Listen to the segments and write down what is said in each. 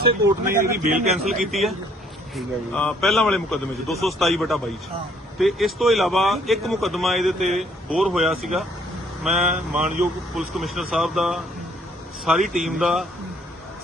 ਉਸੇ ਕੋਰਟ ਨੇ ਇਹਦੀ ਬੇਲ ਕੈਨਸਲ ਕੀਤੀ ਹੈ। ਪਹਿਲਾਂ ਵਾਲੇ ਮੁਕੱਦਮੇ 'ਚ 227 ਬਟਾ 22 'ਚ। ਤੇ ਇਸ ਤੋਂ ਇਲਾਵਾ ਇੱਕ ਮੁਕੱਦਮਾ ਇਹਦੇ ਤੇ ਹੋਰ ਹੋਇਆ ਸੀਗਾ। ਮੈਂ ਮਾਨਯੋਗ ਪੁਲਿਸ ਕਮਿਸ਼ਨਰ ਸਾਹਿਬ ਦਾ ਸਾਰੀ ਟੀਮ ਦਾ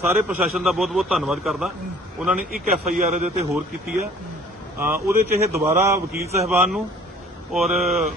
ਸਾਰੇ ਪ੍ਰਸ਼ਾਸਨ ਦਾ ਬਹੁਤ-ਬਹੁਤ ਧੰਨਵਾਦ ਕਰਦਾ। ਉਹਨਾਂ ਨੇ ਇੱਕ ਐਫ ਆਈ ਆਰ ਇਹਦੇ ਤੇ ਹੋਰ ਕੀਤੀ ਹੈ। ਉਹਦੇ 'ਚ ਇਹ ਦੁਬਾਰਾ ਵਕੀਲ ਸਾਹਿਬਾਨ ਨੂੰ ਔਰ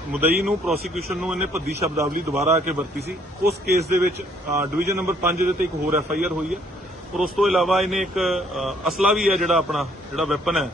ਮੁਦਈ ਨੂੰ ਪ੍ਰੋਸੀਕਿਊਸ਼ਨ ਨੂੰ ਇਹਨੇ ਭੱਦੀ ਸ਼ਬਦਾਵਲੀ ਦੁਬਾਰਾ ਆ ਕੇ ਵਰਤੀ ਸੀ। ਉਸ ਕੇਸ ਦੇ ਵਿੱਚ ਡਿਵੀਜ਼ਨ ਨੰਬਰ 5 ਦੇ ਤੇ ਇੱਕ ਹੋਰ ਐਫ ਆਈ ਆਰ ਹੋਈ ਹੈ। ਔਰ ਉਸ ਤੋਂ ਇਲਾਵਾ ਇਹਨੇ ਇੱਕ ਅਸਲਾ ਵੀ ਹੈ ਜਿਹੜਾ ਆਪਣਾ ਜਿਹੜਾ ਵੈਪਨ ਹੈ।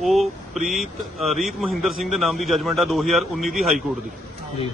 ਉਹ ਪ੍ਰੀਤ ਰੀਤ ਮਹਿੰਦਰ ਸਿੰਘ ਦੇ ਨਾਮ ਦੀ ਜੱਜਮੈਂਟ ਆ 2019 ਦੀ ਹਾਈ ਕੋਰਟ ਦੀ।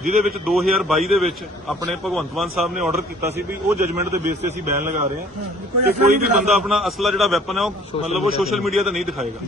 ਜਿਹਦੇ ਵਿੱਚ 2022 ਦੇ ਵਿੱਚ ਆਪਣੇ ਭਗਵੰਤ ਮਾਨ ਸਾਹਿਬ ਨੇ ਆਰਡਰ ਕੀਤਾ ਸੀ ਵੀ ਉਹ ਜੱਜਮੈਂਟ ਦੇ ਬੇਸ ਤੇ ਅਸੀਂ ਬੈਨ ਲਗਾ ਰਹੇ ਹਾਂ ਕਿ ਕੋਈ ਵੀ ਬੰਦਾ ਆਪਣਾ ਅਸਲਾ ਜਿਹੜਾ ਵੈਪਨ ਹੈ ਉਹ ਮਤਲਬ ਉਹ ਸੋਸ਼ਲ ਮੀਡੀਆ ਤੇ। ਨਹੀਂ ਦਿਖਾਏਗਾ।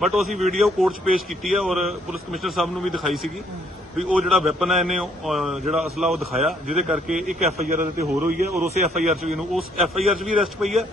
ਬਟ ਉਹ ਅਸੀਂ ਵੀਡੀਓ ਕੋਰਟ 'ਚ ਪੇਸ਼ ਕੀਤੀ ਹੈ ਔਰ ਪੁਲਿਸ ਕਮਿਸ਼ਨਰ ਸਾਹਿਬ ਨੂੰ ਵੀ ਦਿਖਾਈ ਸੀਗੀ ਵੀ ਉਹ ਜਿਹੜਾ ਵੈਪਨ ਹੈ ਇਹਨੇ ਜਿਹੜਾ ਅਸਲਾ ਉਹ ਦਿਖਾਇਆ ਜਿਹਦੇ ਕਰਕੇ ਇੱਕ ਐਫ ਆਈ ਆਰ ਦੇ ਤੇ ਹੋਰ ਹੋਈ ਹੈ ਔਰ ਉਸੇ ਐਫ ਆਈ ਆਰ 'ਚ ਵੀ ਇਹਨੂੰ ਉਸ ਐਫ ਆਈ ਆਰ 'ਚ ਵੀ ਅਰੈਸਟ ਪਈ ਹੈ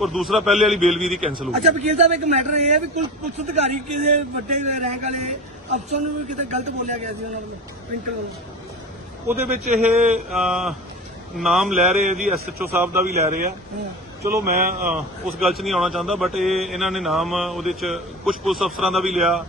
ਔਰ ਦੂਸਰਾ ਪਹਿਲੇ ਵਾਲੀ ਬੇਲ ਵੀ ਇਹਦੀ ਕੈਨਸਲ ਹੋ ਗਈ। ਅੱਛਾ ਵਕੀਲ ਸਾਹਿਬ ਇੱਕ ਮੈਟਰ ਇਹ ਹੈ ਵੀ ਕੁਲ ਪੁਲਿਸ ਅਧਿਕਾਰੀ ਕਿਸੇ ਵੱਡੇ ਰੈਂਕ ਵਾਲੇ ਅਫਸਰ ਨੂੰ ਵੀ ਕਿਤੇ ਗਲਤ ਬੋਲਿਆ ਗਿਆ ਸੀ ਉਹਨਾਂ ਪ੍ਰਿੰਕਲ ਵੱਲੋਂ? ਉਹਦੇ ਵਿੱਚ ਇਹ ਨਾਮ ਲੈ ਰਹੇ ਆ ਜੀ ਐਸਐਚਓ ਸਾਹਿਬ ਦਾ ਵੀ ਲੈ ਰਹੇ ਆ। ਚਲੋ ਮੈਂ ਉਸ ਗੱਲ 'ਚ ਨਹੀਂ ਆਉਣਾ ਚਾਹੁੰਦਾ ਬਟ ਇਹ ਇਹਨਾਂ ਨੇ ਨਾਮ ਉਹਦੇ 'ਚ ਕੁਝ ਪੁਲਿਸ ਅਫਸਰਾਂ ਦਾ ਵੀ ਲਿਆ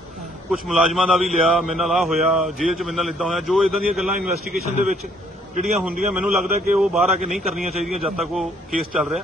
ਕੁਝ ਮੁਲਾਜ਼ਮਾਂ ਦਾ ਵੀ ਲਿਆ ਮੇਰੇ ਨਾਲ ਆ ਹੋਇਆ ਜੇਲ੍ਹ 'ਚ ਮੇਰੇ ਨਾਲ ਇਦਾਂ ਹੋਇਆ ਜੋ ਇਦਾਂ ਦੀਆਂ ਗੱਲਾਂ ਇਨਵੈਸਟੀਗੇਸ਼ਨ ਦੇ ਵਿੱਚ ਜਿਹੜੀਆਂ ਹੁੰਦੀਆਂ ਮੈਨੂੰ ਲੱਗਦਾ ਕਿ ਉਹ ਬਾਹਰ ਆ ਕੇ ਨਹੀਂ ਕਰਨੀਆਂ ਚਾਹੀਦੀਆਂ ਜਦ ਤੱਕ ਉਹ ਕੇਸ ਚੱਲ ਰਿਹਾ।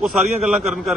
ਉਹ ਸਾਰੀਆਂ ਗੱਲਾਂ ਕਰਨ ਕਰਕੇ